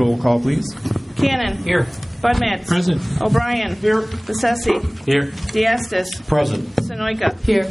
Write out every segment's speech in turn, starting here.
Roll call, please. Cannon. Here. Budmats. Present. O'Brien. Here. Bessesi. Here. Diastis. Present. Sanoica. Here.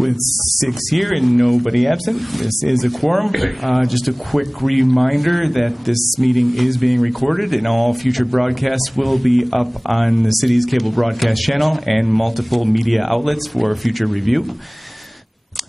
With six here and nobody absent, this is a quorum. Uh, Just a quick reminder that this meeting is being recorded and all future broadcasts will be up on the city's cable broadcast channel and multiple media outlets for future review.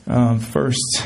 Um, First,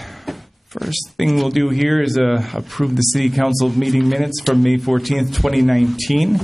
first thing we'll do here is uh, approve the city council meeting minutes from May 14th, 2019.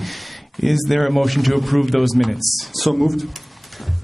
Is there a motion to approve those minutes? So moved.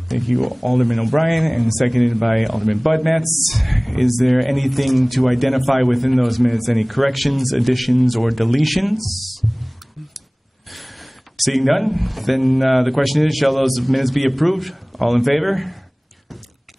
Thank you, Alderman O'Brien, and seconded by Alderman Budmats. Is there anything to identify within those minutes? Any corrections, additions, or deletions? Seeing none, then uh, the question is, shall those minutes be approved? All in favor?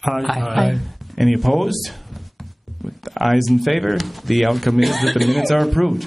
Aye. Any opposed? With the ayes in favor, the outcome is that the minutes are approved.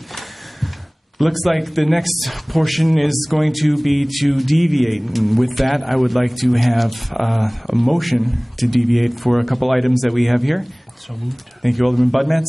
Looks like the next portion is going to be to deviate. And with that, I would like to have uh, a motion to deviate for a couple items that we have here. So moved. Thank you, Alderman Budmats.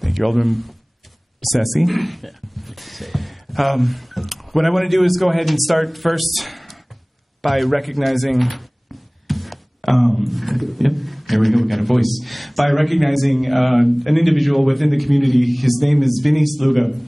Thank you, Alderman Bessetti. Um, what I want to do is go ahead and start first by recognizing. Um, yep, there we go. We got a voice. By recognizing uh, an individual within the community. His name is Vinny Sluga.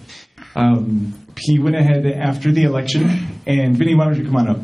Um, he went ahead after the election, and Vinny, why don't you come on up?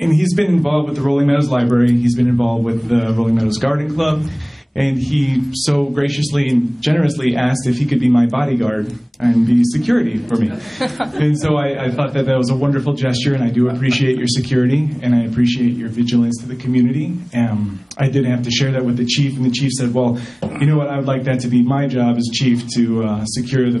And he's been involved with the Rolling Meadows Library. He's been involved with the Rolling Meadows Garden Club. And he so graciously and generously asked if he could be my bodyguard and be security for me. and so I, I thought that that was a wonderful gesture, and I do appreciate your security, and I appreciate your vigilance to the community. Um, I did have to share that with the chief, and the chief said, Well, you know what? I would like that to be my job as chief to uh, secure the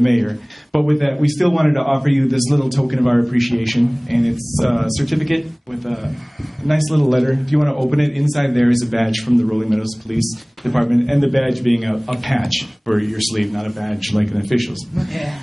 mayor. But with that, we still wanted to offer you this little token of our appreciation, and it's a certificate with a nice little letter. If you want to open it, inside there is a badge from the Rolling Meadows Police Department, and the badge being a, a patch for your sleeve, not a badge like an official's. Yeah.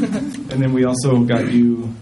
and then we also got you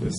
this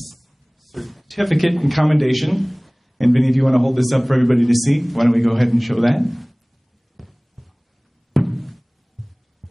certificate and commendation. And Vinny, if you want to hold this up for everybody to see, why don't we go ahead and show that?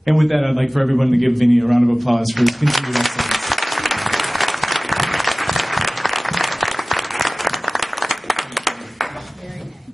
And with that, I'd like for everyone to give Vinny a round of applause for his continued excellence.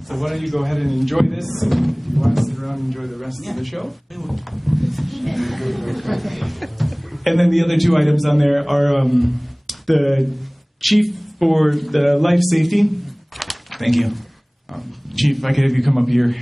So why don't you go ahead and enjoy this? If you want to sit around and enjoy the rest of the show. And then the other two items on there are um, the chief for the life safety. Thank you. Um, chief, if I could have you come up here.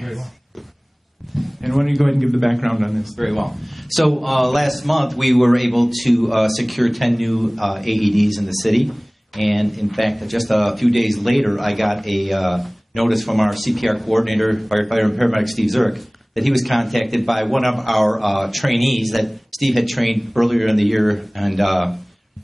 And why don't you go ahead and give the background on this? Very well. So uh, last month we were able to uh, secure 10 new uh, AEDs in the city. And in fact, just a few days later, I got a uh, notice from our CPR coordinator, firefighter and paramedic Steve Zirk, that he was contacted by one of our uh, trainees that Steve had trained earlier in the year and uh,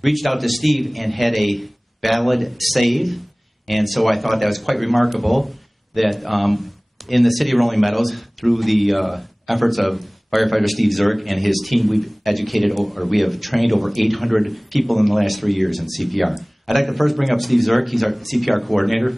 reached out to Steve and had a valid save. And so I thought that was quite remarkable that um, in the city of Rolling Meadows, through the uh, efforts of firefighter Steve Zirk and his team, we've educated or we have trained over 800 people in the last three years in CPR. I'd like to first bring up Steve Zirk. He's our CPR coordinator.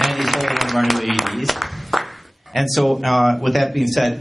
and he's holding one of our new AEDs. And so, uh, with that being said,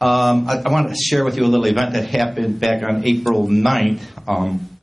um, I, I want to share with you a little event that happened back on April 9th. Um,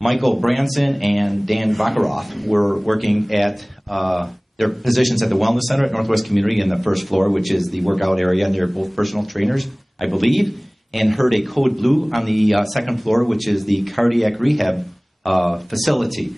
Michael Branson and Dan Bakaroff were working at uh, their positions at the Wellness Center at Northwest Community in the first floor, which is the workout area, and they're both personal trainers, I believe, and heard a code blue on the uh, second floor, which is the cardiac rehab uh, facility.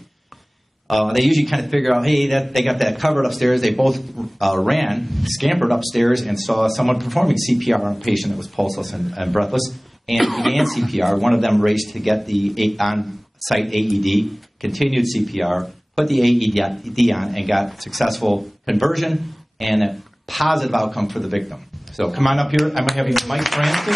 Uh, they usually kind of figure out, hey, that they got that covered upstairs. They both uh, ran, scampered upstairs, and saw someone performing CPR on a patient that was pulseless and, and breathless, and began CPR. One of them raced to get the a- on-site AED, continued CPR, put the AED on, and got successful conversion and a positive outcome for the victim. So come on up here. I'm having Mike Franston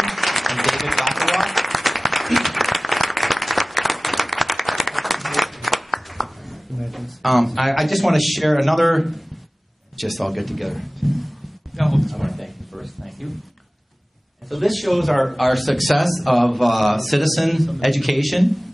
and David Lacroix. Um, I, I just want to share another. Just all get together. I want to thank you first. Thank you. So this shows our, our success of uh, citizen education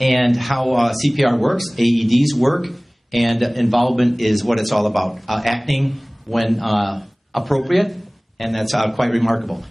and how uh, CPR works, AEDs work, and involvement is what it's all about. Uh, acting when uh, appropriate, and that's uh, quite remarkable.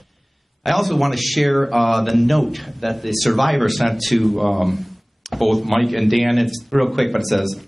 I also want to share uh, the note that the survivor sent to um, both Mike and Dan. It's real quick, but it says,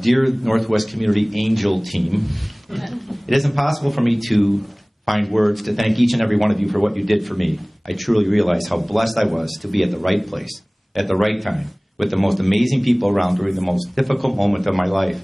Dear Northwest Community Angel Team, it is impossible for me to find words to thank each and every one of you for what you did for me. I truly realize how blessed I was to be at the right place, at the right time, with the most amazing people around during the most difficult moment of my life.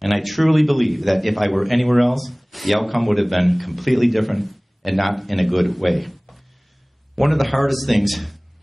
And I truly believe that if I were anywhere else, the outcome would have been completely different and not in a good way. One of the hardest things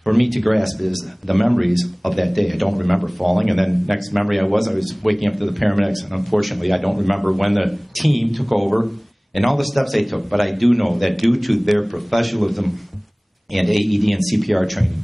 for me to grasp is the memories of that day. I don't remember falling, and then next memory I was I was waking up to the paramedics, and unfortunately I don't remember when the team took over and all the steps they took. But I do know that due to their professionalism and AED and CPR training,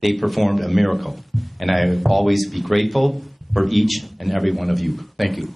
they performed a miracle, and I will always be grateful for each and every one of you. Thank you.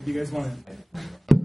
If you guys want to,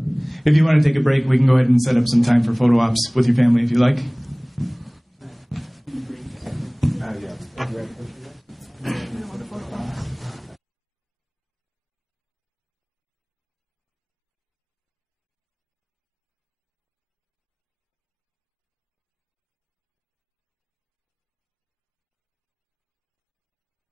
if you want to take a break, we can go ahead and set up some time for photo ops with your family if you like.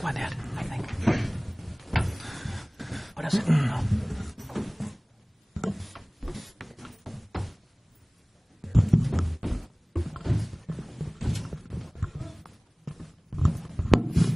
One Dad, I think. What is it? Oh.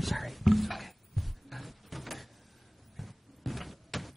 Sorry. Okay.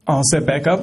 All set back up.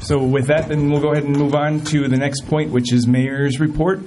So with that, then we'll go ahead and move on to the next point, which is mayor's report.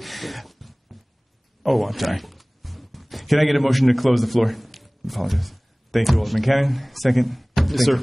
Oh, I'm sorry. Can I get a motion to close the floor? Apologize. Thank you, Alderman Cannon. Second. Yes, sir.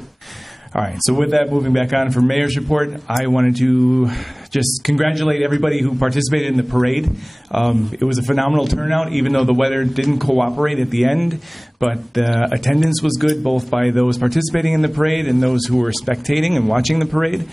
All right. So with that, moving back on for mayor's report, I wanted to just congratulate everybody who participated in the parade. Um, it was a phenomenal turnout, even though the weather didn't cooperate at the end. But the attendance was good, both by those participating in the parade and those who were spectating and watching the parade.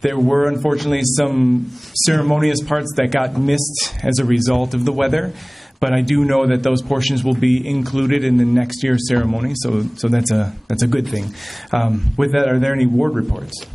There were unfortunately some ceremonious parts that got missed as a result of the weather but I do know that those portions will be included in the next year's ceremony, so so that's a that's a good thing. Um, with that, are there any ward reports?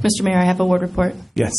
Mr. Mayor, I have a ward report. Yes.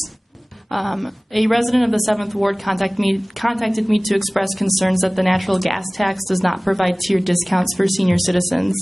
Um, a resident of the 7th Ward contact me, contacted me to express concerns that the natural gas tax does not provide tiered discounts for senior citizens.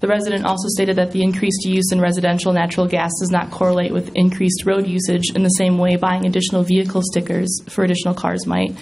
The resident also stated that the increased use in residential natural gas does not correlate with increased road usage in the same way buying additional vehicle stickers for additional cars might.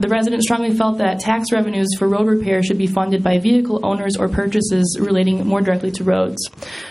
The resident strongly felt that tax revenues for road repair should be funded by vehicle owners or purchases relating more directly to roads.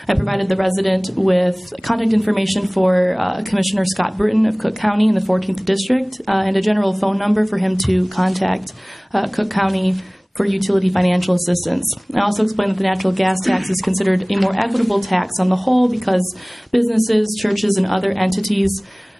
I provided the resident with contact information for uh, Commissioner Scott Britton of Cook County in the 14th District uh, and a general phone number for him to contact uh, Cook County for utility financial assistance. I also explained that the natural gas tax is considered a more equitable tax on the whole because businesses, churches, and other entities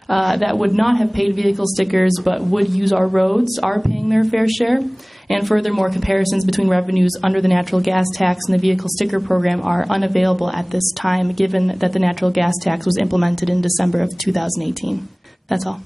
uh, that would not have paid vehicle stickers but would use our roads are paying their fair share. And furthermore, comparisons between revenues under the natural gas tax and the vehicle sticker program are unavailable at this time, given that the natural gas tax was implemented in December of 2018. That's all.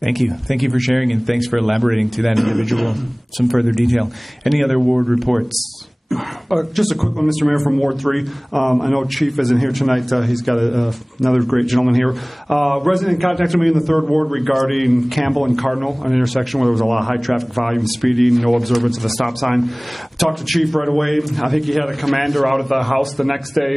Thank you. Thank you for sharing, and thanks for elaborating to that individual some further detail. Any other ward reports? Uh, Just a quick one, Mr. Mayor, from Ward 3. Um, I know Chief isn't here tonight. Uh, He's got a- uh, another great gentleman here. Uh, Resident contacted me in the third ward regarding Campbell and Cardinal, an intersection where there was a lot of high traffic volume, speeding, no observance of the stop sign. Talked to Chief right away. I think he had a commander out at the house the next day.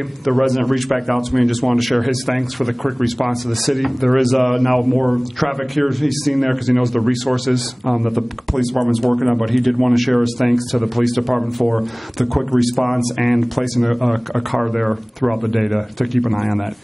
The resident reached back out to me and just wanted to share his thanks for the quick response to the city. There is uh, now more traffic here he's seen there because he knows the resources um, that the police department's working on, but he did want to share his thanks to the police department for the quick response and placing a, a, a car there throughout the day to, to keep an eye on that.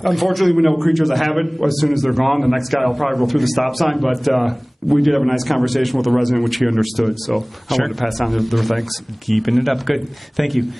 Unfortunately, we know creatures of habit. As soon as they're gone, the next guy will probably go through the stop sign. But uh, we did have a nice conversation with the resident, which he understood. So I Sure. wanted to pass on their, their thanks. Keeping it up. Good. Thank you.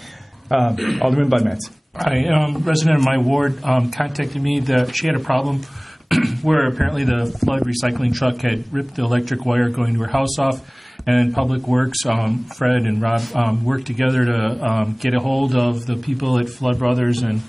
Uh, Alderman Budmats. Hi, um, resident of my ward um, contacted me that she had a problem where apparently the flood recycling truck had ripped the electric wire going to her house off, and Public Works, um, Fred and Rob um, worked together to um, get a hold of the people at Flood Brothers and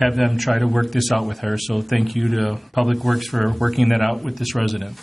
have them try to work this out with her. So thank you to Public Works for working that out with this resident.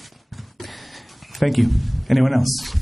Thank you. Anyone else?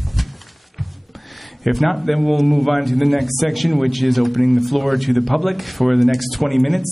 If not, then we'll move on to the next section, which is opening the floor to the public for the next 20 minutes.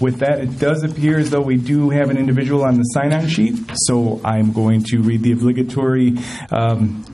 With that, it does appear as though we do have an individual on the sign-on sheet, so I'm going to read the obligatory um,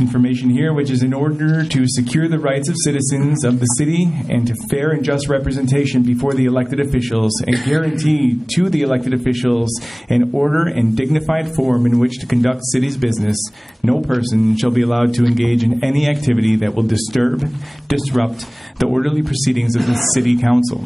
information here, which is in order to secure the rights of citizens of the city and to fair and just representation before the elected officials and guarantee to the elected officials an order and dignified form in which to conduct city's business, no person shall be allowed to engage in any activity that will disturb, disrupt the orderly proceedings of the city council.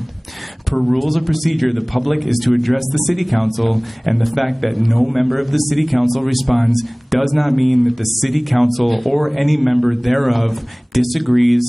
Per rules of procedure, the public is to address the city council, and the fact that no member of the city council responds does not mean that the city council or any member thereof disagrees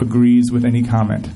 agrees with any comment.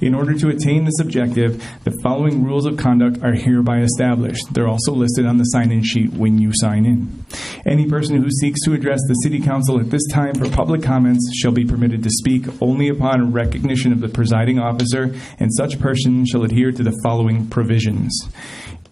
In order to attain this objective, the following rules of conduct are hereby established. They're also listed on the sign-in sheet when you sign in. Any person who seeks to address the City Council at this time for public comments shall be permitted to speak only upon recognition of the presiding officer, and such person shall adhere to the following provisions.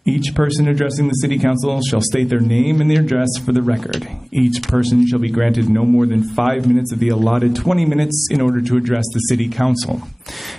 Each person addressing the City Council shall state their name and their address for the record. Each person shall be granted no more than five minutes of the allotted 20 minutes in order to address the City Council.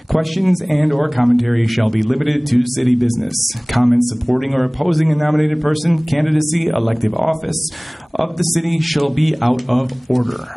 Questions and/or commentary shall be limited to city business. Comments supporting or opposing a nominated person, candidacy, elective office of the city shall be out of order.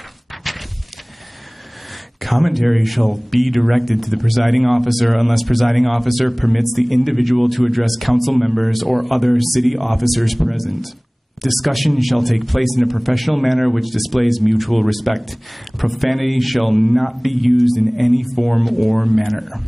Commentary shall be directed to the presiding officer unless presiding officer permits the individual to address council members or other city officers present. Discussion shall take place in a professional manner which displays mutual respect. Profanity shall not be used in any form or manner.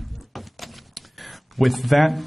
With that,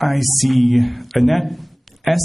I see Annette S.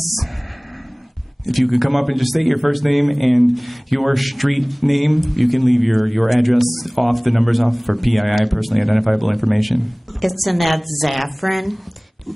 If you could come up and just state your first name and your street name, you can leave your, your address off, the numbers off for PII, personally identifiable information. It's Annette Zaffron,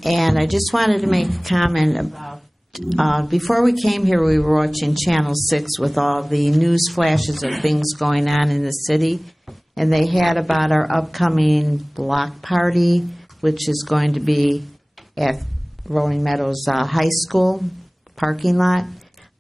and I just wanted to make a comment about, uh, before we came here, we were watching Channel 6 with all the news flashes of things going on in the city, and they had about our upcoming block party, which is going to be at Rolling Meadows uh, High School parking lot.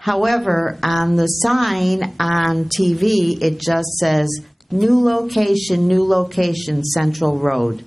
However, on the sign on TV, it just says, new location, new location, Central Road.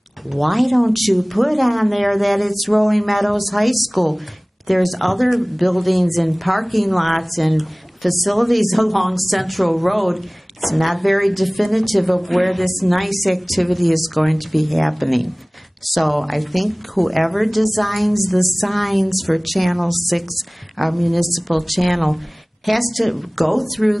Why don't you put on there that it's Rolling Meadows High School? There's other buildings and parking lots and facilities along Central Road. It's not very definitive of where this nice activity is going to be happening. So I think whoever designs the signs for Channel 6, our municipal channel, has to go through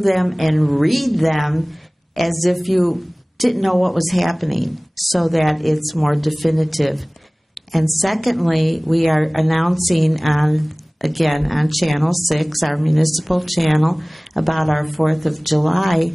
them and read them as if you didn't know what was happening so that it's more definitive. And secondly, we are announcing on, again, on Channel 6, our municipal channel, about our 4th of July.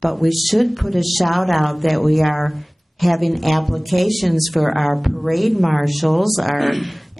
But we should put a shout out that we are having applications for our parade marshals, our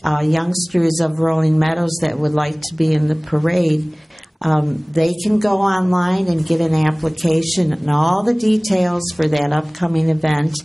uh, youngsters of Rolling Meadows that would like to be in the parade. Um, they can go online and get an application and all the details for that upcoming event.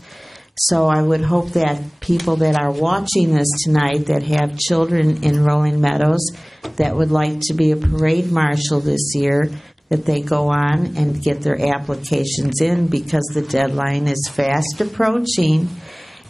So I would hope that people that are watching this tonight that have children in Rolling Meadows that would like to be a parade marshal this year, that they go on and get their applications in because the deadline is fast approaching.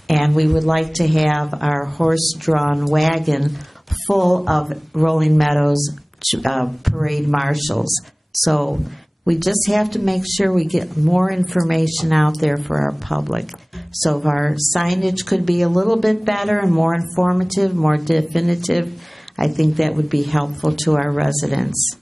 And we would like to have our horse-drawn wagon full of Rolling Meadows uh, parade marshals. So we just have to make sure we get more information out there for our public. So if our signage could be a little bit better and more informative, more definitive, I think that would be helpful to our residents.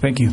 Thank you.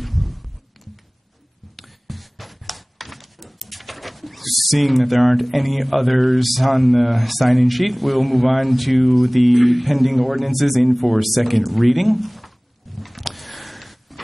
Seeing that there aren't any others on the sign-in sheet, we'll move on to the pending ordinances in for second reading.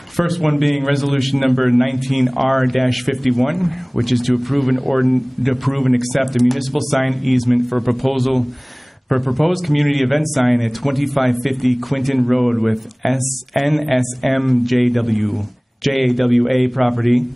First one being resolution number 19R-51, which is to approve an ordin, to approve and accept a municipal sign easement for a proposal for a proposed community event sign at 2550 Quinton Road with S- NSMJW JAWA property.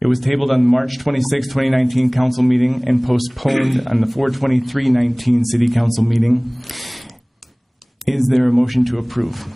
It was tabled on March 26, 2019 council meeting and postponed on the 42319 city council meeting. Is there a motion to approve?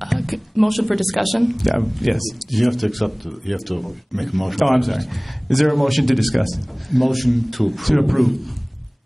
Uh, c- Motion for discussion? Uh, Yes. You have to accept, the- you have to make a motion. Oh, I'm sorry. Is there a motion to discuss? Motion to approve. To approve.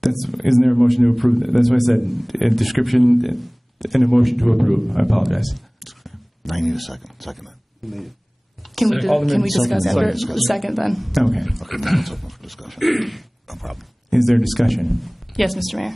That's, isn't there a motion to approve? That's why I said, a description and a motion to approve. I apologize. I need a second, second that. Can we, Alderman can we discuss Second. after, Second. second then? Okay. Okay, now it's open for discussion. No problem. Is there discussion? Yes, Mr. Mayor.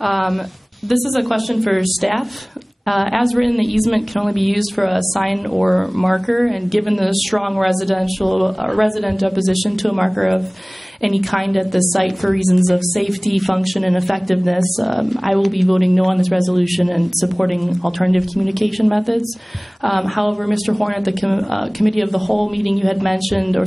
Um, This is a question for staff. Uh, As written, the easement can only be used for a sign or marker, and given the strong residential, uh, resident opposition to a marker of any kind at this site for reasons of safety, function, and effectiveness, um, I will be voting no on this resolution and supporting alternative communication methods. Um, However, Mr. Horn, at the com- uh, Committee of the Whole meeting, you had mentioned or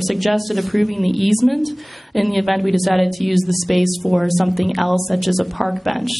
suggested approving the easement in the event we decided to use the space for something else, such as a park bench.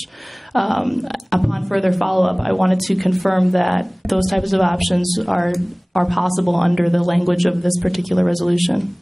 Um, Upon further follow-up, I wanted to confirm that those types of options are, are possible under the language of this particular resolution.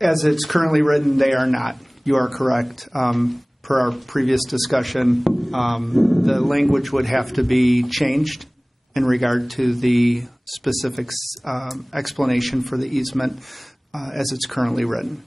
As it's currently written, they are not. You are correct. Um, Per our previous discussion, um, the language would have to be changed in regard to the specific um, explanation for the easement uh, as it's currently written.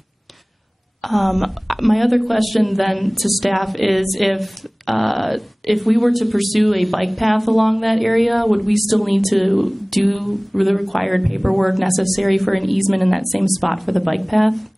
My other question then to staff is if, uh, if we were to pursue a bike path along that area, would we still need to do the required paperwork necessary for an easement in that same spot for the bike path?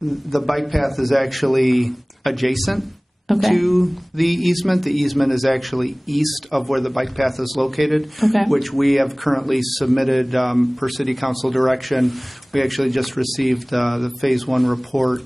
The bike path is actually adjacent Okay. to the easement. The easement is actually east of where the bike path is located, Okay. which we have currently submitted um, per city council direction. We actually just received uh, the Phase One report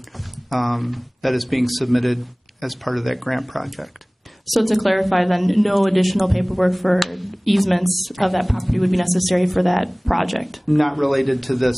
um, that is being submitted as part of that grant project. So to clarify then, no additional paperwork for easements of that property would be necessary for that project? Not related to this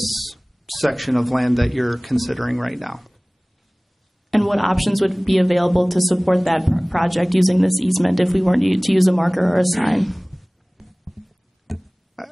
section of land that you're considering right now. And what options would be available to support that pro- project using this easement if we weren't to use a marker or a sign?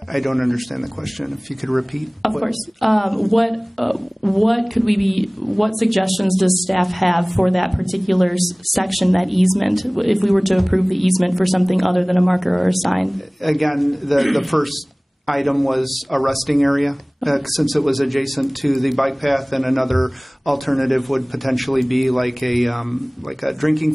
I- don't understand the question. If you could repeat. Of what- course. Um, What, uh, what could we be, what suggestions does staff have for that particular s- section, that easement, if we were to approve the easement for something other than a marker or a sign? Again, the, the first item was a resting area, uh, since it was adjacent to the bike path, and another alternative would potentially be like a, um, like a drinking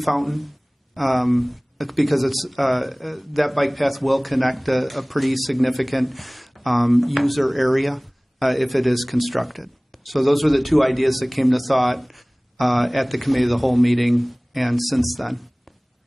fountain, um, because it's, uh, uh, that bike path will connect a, a pretty significant um, user area uh, if it is constructed. So those were the two ideas that came to thought uh, at the committee of the whole meeting, and since then.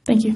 Thank you.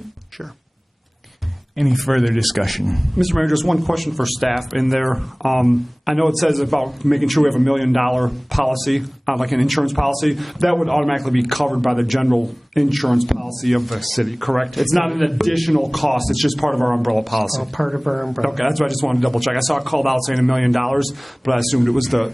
Sure. Any further discussion? Mr. Mayor, just one question for staff in there. Um, I know it says about making sure we have a million dollar policy, uh, like an insurance policy. That would automatically be covered by the general insurance policy of the city, correct? It's not an additional cost, it's just part of our umbrella policy. All part of our umbrella. Okay, that's why I just wanted to double check. I saw it called out saying a million dollars, but I assumed it was the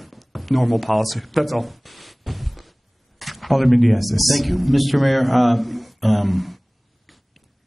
normal policy. That's all. Alderman Diastis. Thank you. Mr. Mayor, uh, um,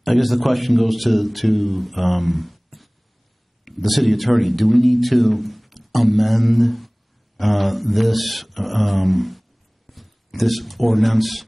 I guess the question goes to, to um, the city attorney. Do we need to amend uh, this, um, this ordinance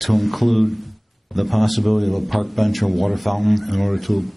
to include the possibility of a park bench or water fountain in order to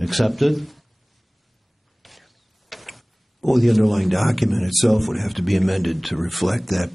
accept it? Well, the underlying document itself would have to be amended to reflect that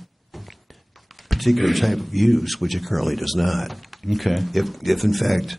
particular type of use, which it currently does not. Okay. If, if in fact,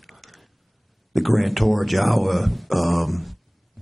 the grantor, Jawa, um,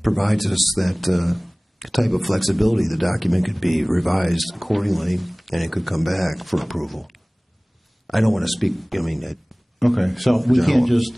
provides us that uh, type of flexibility, the document could be revised accordingly, and it could come back for approval. I don't want to speak, I mean, it- Okay, so we can't just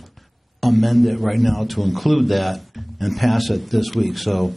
amend it right now to include that and pass it this week. So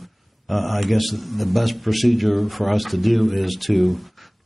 uh, I guess the best procedure for us to do is to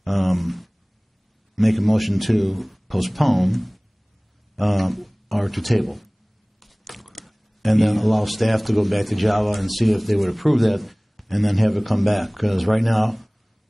um, make a motion to postpone um, or to table. And then allow staff to go back to Jawa and see if they would approve that, and then have it come back. Because right now,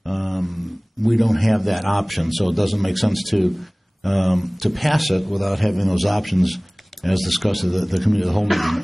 um, we don't have that option, so it doesn't make sense to um, to pass it without having those options as discussed at the, the committee of the whole meeting.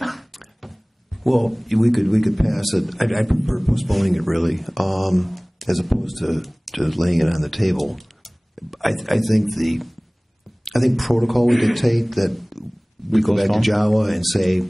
well, we could, we could pass it, I I prefer postponing it really, um, as opposed to, to laying it on the table. I, I think the, I think protocol would dictate that we go back to Jawa and say,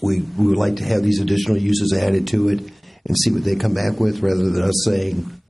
we, we would like to have these additional uses added to it and see what they come back with, rather than us saying,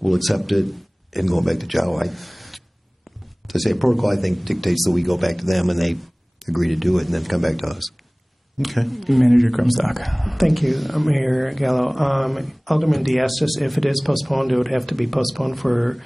we'll accept it and going back to Jawa. I, to say protocol, I think dictates that we go back to them and they agree to do it and then come back to us. Okay. Manager Krumstok. Thank you, Mayor Gallo. Um, Alderman Diastis, if it is postponed, it would have to be postponed for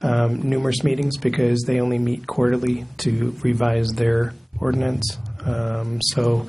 um, numerous meetings because they only meet quarterly to revise their ordinance. Um, So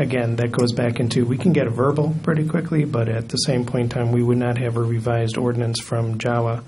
again, that goes back into, we can get a verbal pretty quickly, but at the same point in time, we would not have a revised ordinance from Jawa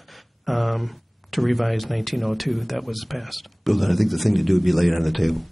um, to revise 1902 that was passed. Bill, then I think the thing to do would be lay it on the table.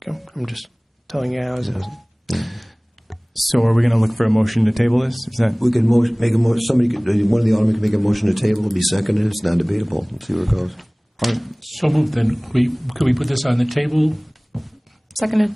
Okay, I'm just telling you how it is. So are we going to look for a motion to table this? Is that We could mo- make a motion, somebody could, uh, one of the aldermen could make a motion to table, it'll be seconded, it's non-debatable, Let's see where it goes. All right. So moved then. We, could we put this on the table? Seconded.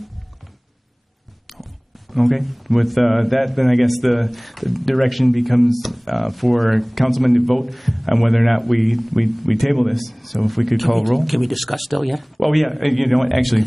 Okay? With uh, that, then I guess the, the direction becomes uh, for councilmen to vote on whether or not we, we, we table this. So if we could call roll. Can we discuss still yet? Well, yeah, uh, you know what? Actually,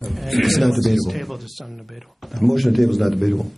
It's not debatable. Table just undebatable. The motion to table is not debatable.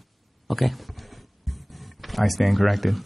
Okay. I stand corrected.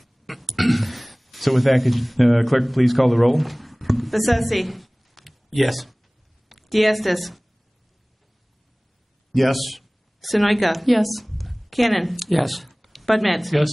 So with that, could you, uh, clerk please call the roll? Bessesi. Yes. Diastis. Yes. Sanoica. Yes. Cannon. Yes. Budmats. Yes.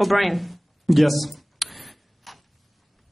O'Brien. Yes.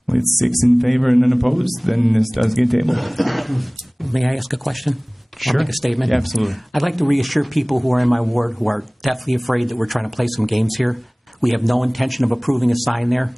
With six in favor and none opposed, then this does get tabled. May I ask a question? Sure. Or make a statement? Yeah, absolutely. I'd like to reassure people who are in my ward who are deathly afraid that we're trying to play some games here. We have no intention of approving a sign there.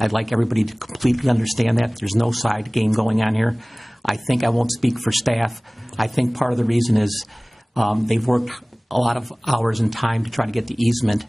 I'd like everybody to completely understand that. There's no side game going on here. I think I won't speak for staff. I think part of the reason is um, they've worked a lot of hours and time to try to get the easement.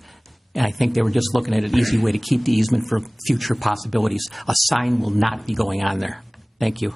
And I think they were just looking at an easy way to keep the easement for future possibilities. A sign will not be going on there. Thank you.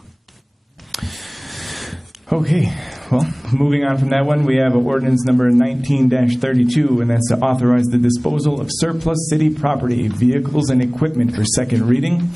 Okay, well, moving on from that one, we have ordinance number 19-32, and that's to authorize the disposal of surplus city property, vehicles, and equipment for second reading.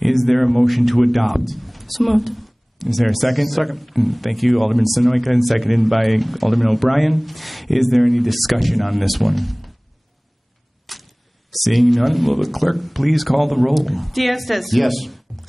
Is there a motion to adopt? So moved. Is there a second? Second. Mm, thank you, Alderman Sanoica, and seconded by Alderman O'Brien. Is there any discussion on this one? Seeing none, will the clerk please call the roll? Diastis. Yes.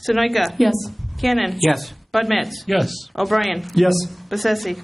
Sanoica. Yes. Cannon. Yes. Budmats. Yes. O'Brien. Yes. Bessesi.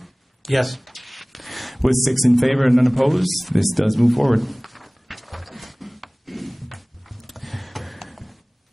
Yes. With six in favor and none opposed, this does move forward.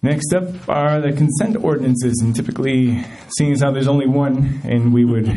Next up are the consent ordinances, and typically, seeing as how there's only one, and we would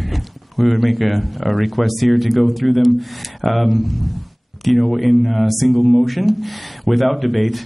we would make a, a request here to go through them, um, you know, in a single motion without debate.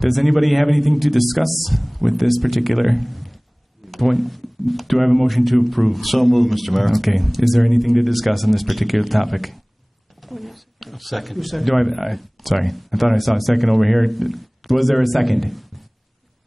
Does anybody have anything to discuss with this particular point? Do I have a motion to approve? So moved, Mr. Mayor. Okay. Is there anything to discuss on this particular topic? Second. Do I, I? Sorry, I thought I saw a second over here. Was there a second?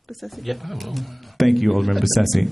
Bessesi. Yeah. I will. Thank you, Alderman Bessetti.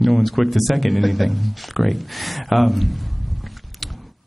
No one's quick to second anything. Great. Um,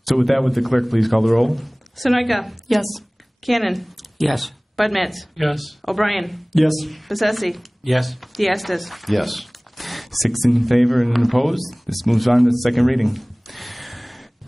so with that, would the clerk please call the roll? Sanoica. Yes. Cannon. Yes. Budmats. Yes. O'Brien. Yes. Bessesi. Yes. Diastis. Yes. Six in favor and opposed. This moves on to the second reading.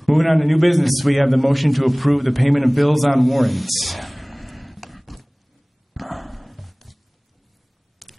Moving on to new business, we have the motion to approve the payment of bills on warrants.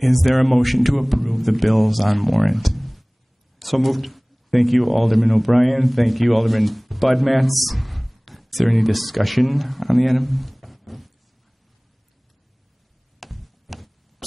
Is there a motion to approve the bills on warrant? So moved. Thank you, Alderman O'Brien. Thank you, Alderman Budmats. Is there any discussion on the item?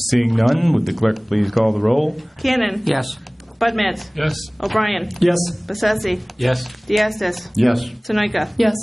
Seeing none, would the clerk please call the roll? Cannon. Yes. Budmats. Yes. O'Brien. Yes. Bessesi. Yes. Diastis. Yes. Sanoica. Yes.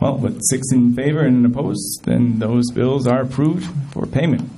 Well, with six in favor and opposed, then those bills are approved for payment.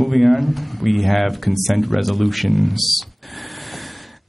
Moving on, we have consent resolutions.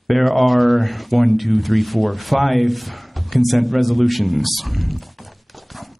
There are one, two, three, four, five consent resolutions.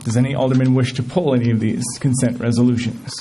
Does any alderman wish to pull any of these consent resolutions?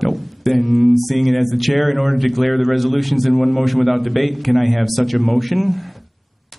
Nope. Then, seeing it as the chair, in order to declare the resolutions in one motion without debate, can I have such a motion?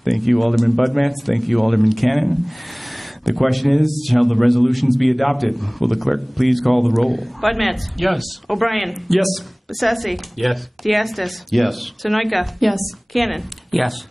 Thank you, Alderman Budmats. Thank you, Alderman Cannon. The question is, shall the resolutions be adopted? Will the clerk please call the roll? Bud Budmats. Yes. O'Brien. Yes. Bessesi. Yes. Diastis. Yes. Sanoica. Yes. Cannon. Yes.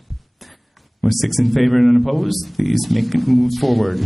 With six in favor and unopposed, please make it move forward.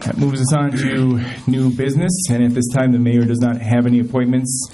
That moves us on to new business, and at this time, the mayor does not have any appointments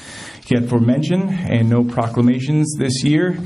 yet for mention and no proclamations this year.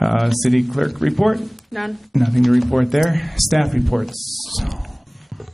Uh, City clerk report, None. nothing to report there. Staff reports.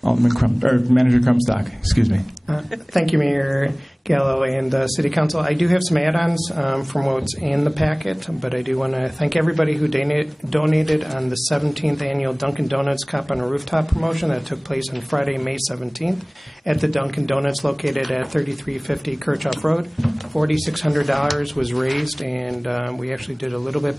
Alderman Crum, or Manager Krumstok, excuse me. Uh, Thank you, Mayor Gallo and uh, City Council. I do have some add-ons um, from what's in the packet, but I do want to thank everybody who donate- donated on the 17th annual Dunkin' Donuts Cup on a Rooftop promotion that took place on Friday, May 17th at the Dunkin' Donuts located at 3350 Kirchhoff Road. $4,600 was raised, and um, we actually did a little bit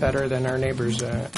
better than our neighbors. uh,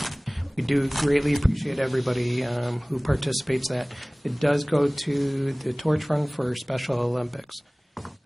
we do greatly appreciate everybody um, who participates in that. It does go to the Torch Run for Special Olympics.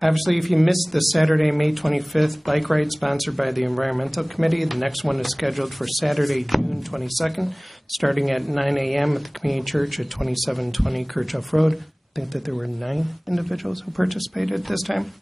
Obviously, if you missed the Saturday, May 25th bike ride sponsored by the Environmental Committee, the next one is scheduled for Saturday, June 22nd, starting at 9 a.m. at the Community Church at 2720 Kirchhoff Road. I think that there were nine individuals who participated this time.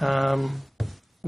Um,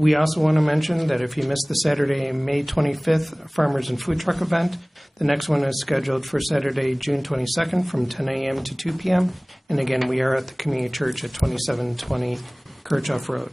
we also want to mention that if you missed the Saturday, May 25th Farmers and Food Truck event, the next one is scheduled for Saturday, June 22nd from 10 a.m. to 2 p.m. And again, we are at the Community Church at 2720 Kirchhoff Road.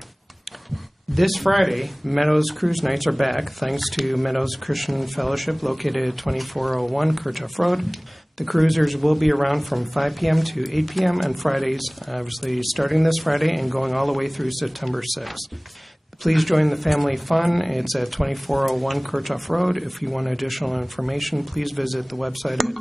This Friday, Meadows Cruise Nights are back thanks to Meadows Christian Fellowship located at 2401 Kirchhoff Road. The cruisers will be around from 5 p.m. to 8 p.m. on Fridays, obviously starting this Friday and going all the way through September 6th. Please join the family fun. It's at 2401 Kirchhoff Road. If you want additional information, please visit the website at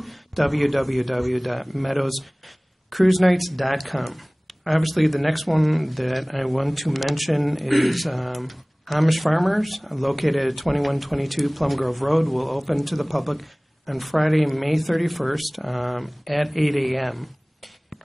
www.meadowscruisenights.com. Obviously, the next one that I want to mention is um, Amish Farmers, located at 2122 Plum Grove Road, will open to the public on Friday, May 31st um, at 8 a.m.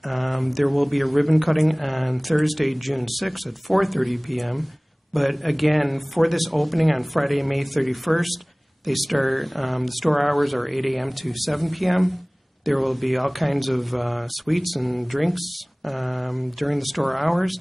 Um, there will be a ribbon cutting on Thursday, June 6th at 4:30 p.m. But again, for this opening on Friday, May 31st, they start. Um, the store hours are 8 a.m. to 7 p.m. There will be all kinds of uh, sweets and drinks um, during the store hours.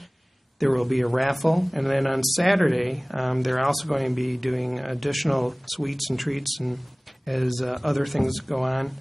There will be a raffle, and then on Saturday, um, they're also going to be doing additional sweets and treats, and as uh, other things go on.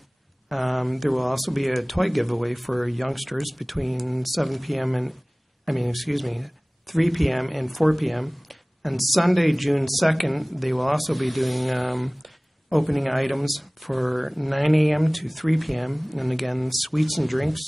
Um, there will also be a toy giveaway for youngsters between 7 p.m. and, I mean, excuse me, 3 p.m. and 4 p.m. And Sunday, June 2nd, they will also be doing um, opening items for 9 a.m. to 3 p.m. And again, sweets and drinks.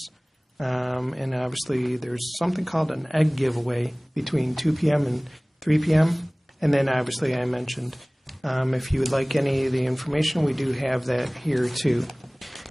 Um, and obviously, there's something called an egg giveaway between 2 p.m. and 3 p.m. And then, obviously, I mentioned um, if you would like any of the information, we do have that here too.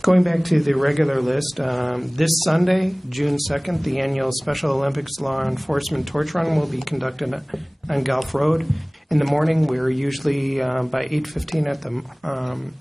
Going back to the regular list, um, this Sunday, June 2nd, the annual Special Olympics Law Enforcement Torch Run will be conducted on Golf Road. In the morning, we're usually uh, by 8.15 at the um,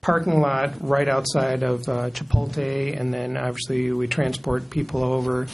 parking lot right outside of uh, Chipotle, and then obviously we transport people over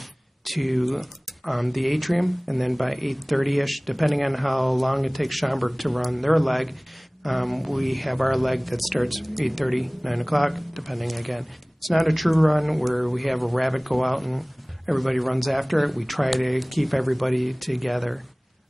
to um, the atrium, and then by 8.30ish, depending on how long it takes Schaumburg to run their leg, um, we have our leg that starts 8.30, 9 o'clock, depending again. It's not a true run where we have a rabbit go out and everybody runs after it. We try to keep everybody together.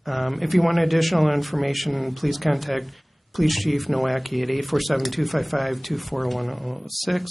Um, If you want additional information, please contact Police Chief Nowacki at 847-255-24106.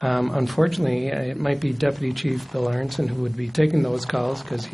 Um, Unfortunately, uh, it might be Deputy Chief Bill Aronson who would be taking those calls because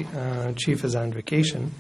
Chief is on vacation.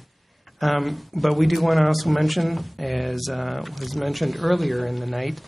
Um, But we do want to also mention, as uh, was mentioned earlier in the night,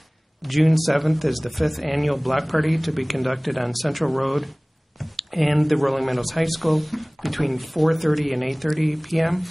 June 7th is the fifth annual block party to be conducted on Central Road and the Rolling Meadows High School between 4:30 and 8:30 p.m.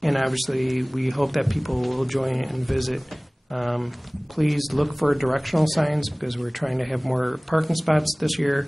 And obviously, we hope that people will join and visit. Um, Please look for directional signs because we're trying to have more parking spots this year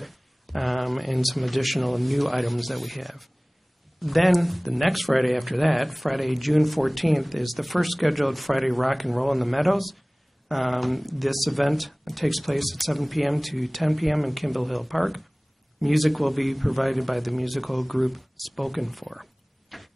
um, and some additional new items that we have. Then, the next Friday after that, Friday, June 14th, is the first scheduled Friday Rock and Roll in the Meadows. Um, This event takes place at 7 p.m. to 10 p.m. in Kimball Hill Park. Music will be provided by the musical group Spoken For.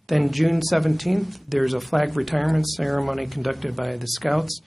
Then, June 17th, there's a flag retirement ceremony conducted by the Scouts,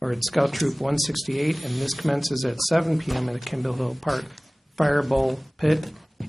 or at Scout Troop 168, and this commences at 7 p.m. at the Kimball Hill Park Fire Bowl Pit.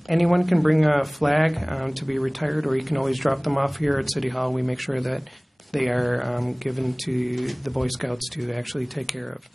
Anyone can bring a flag um, to be retired, or you can always drop them off here at City Hall. We make sure that they are um, given to the Boy Scouts to actually take care of.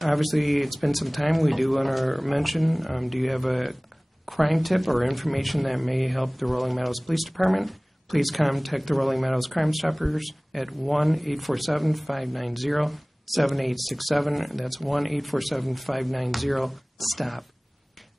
Obviously, it's been some time. We do want to mention um, do you have a crime tip or information that may help the Rolling Meadows Police Department? Please contact the Rolling Meadows Crime Stoppers at 1 847 590 7867. That's 1 847 590 STOP.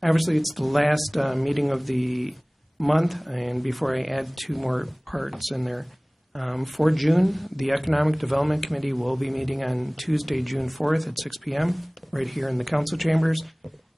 Obviously, it's the last uh, meeting of the month, and before I add two more parts in there, um, for June, the Economic Development Committee will be meeting on Tuesday, June 4th at 6 p.m., right here in the council chambers.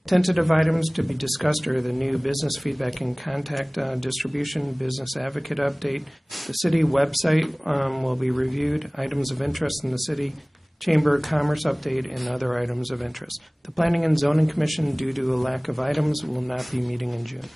Tentative items to be discussed are the new business feedback and contact uh, distribution, business advocate update. The city website um, will be reviewed, items of interest in the city, Chamber of Commerce update, and other items of interest. The Planning and Zoning Commission, due to a lack of items, will not be meeting in June.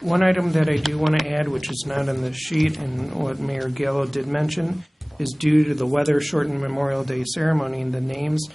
One item that I do want to add, which is not on the sheet, and what Mayor Gallo did mention, is due to the weather-shortened Memorial Day ceremony, and the names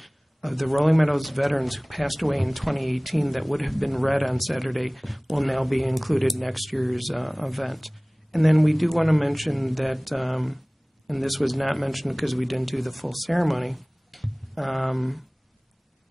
of the Rolling Meadows veterans who passed away in 2018 that would have been read on Saturday will now be included next year's uh, event. And then we do want to mention that, um, and this was not mentioned because we didn't do the full ceremony, um,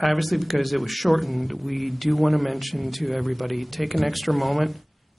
obviously because it was shortened, we do want to mention to everybody, take an extra moment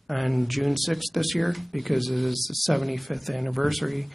on June 6th this year because it is the 75th anniversary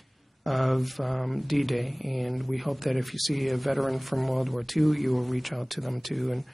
of um, D-Day, and we hope that if you see a veteran from World War II, you will reach out to them too and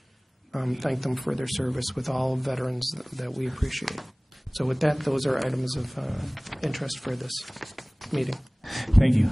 um, thank them for their service with all veterans that, that we appreciate. So with that, those are items of uh, interest for this meeting. Thank you.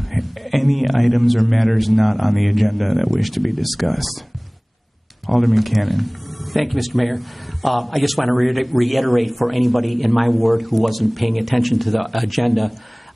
Any items or matters not on the agenda that wish to be discussed? Alderman Cannon. Thank you, Mr. Mayor. Uh, I just want to reiter- reiterate for anybody in my ward who wasn't paying attention to the agenda,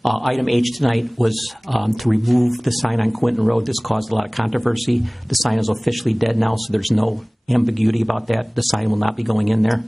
uh, item H tonight was um, to remove the sign on Quentin Road. This caused a lot of controversy. The sign is officially dead now, so there's no ambiguity about that. The sign will not be going in there.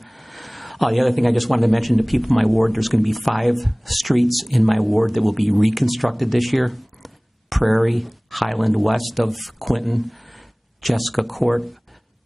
Uh, the other thing I just wanted to mention to people in my ward, there's going to be five streets in my ward that will be reconstructed this year. Prairie, Highland west of Quentin, Jessica Court,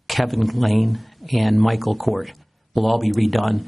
Kevin Lane, and Michael Court will all be redone.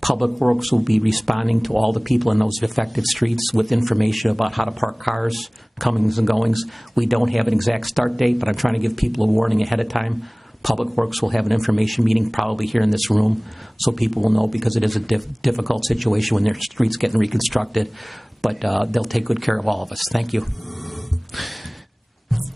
Public Works will be responding to all the people in those affected streets with information about how to park cars, comings and goings. We don't have an exact start date, but I'm trying to give people a warning ahead of time. Public Works will have an information meeting probably here in this room so people will know because it is a diff- difficult situation when their streets getting reconstructed. But uh, they'll take good care of all of us. Thank you.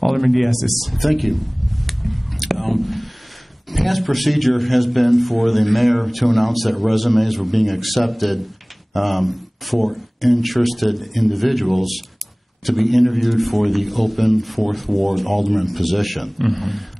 Alderman Diastis. Thank you. Um, Past procedure has been for the mayor to announce that resumes were being accepted um, for interested individuals to be interviewed for the open Fourth Ward alderman position.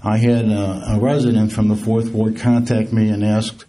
I had a, a resident from the Fourth Ward contact me and asked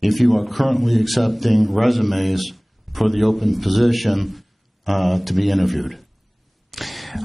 if you are currently accepting resumes for the open position uh, to be interviewed.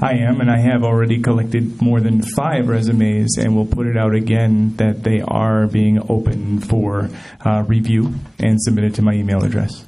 I am, and I have already collected more than five resumes, and will put it out again that they are being open for uh, review and submitted to my email address.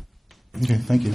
Okay, thank you.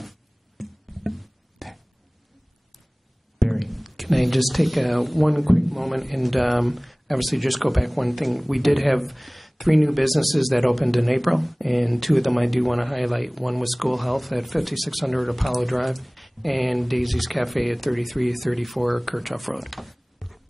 Can I just take uh, one quick moment and um, obviously just go back one thing? We did have three new businesses that opened in April, and two of them I do want to highlight. One was School Health at 5600 Apollo Drive, and Daisy's Cafe at 3334 Kirchhoff Road.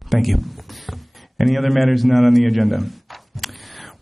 Thank you. Any other matters not on the agenda?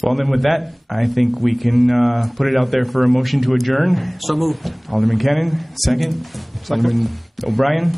Well, then with that, I think we can uh, put it out there for a motion to adjourn. So moved. Alderman Cannon, second. Alderman O'Brien.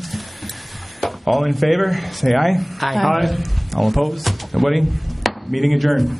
All in favor, say aye. Aye. All opposed? Nobody? Meeting adjourned.